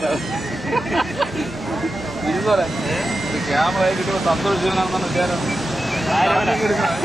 പറയാനോ ഇരുന്ന് പറയാം ക്യാമറ കിട്ടുമ്പോൾ സന്തോഷിച്ചിരുന്നാണെന്നാണ് വിചാരം ആരും എടുക്കണം.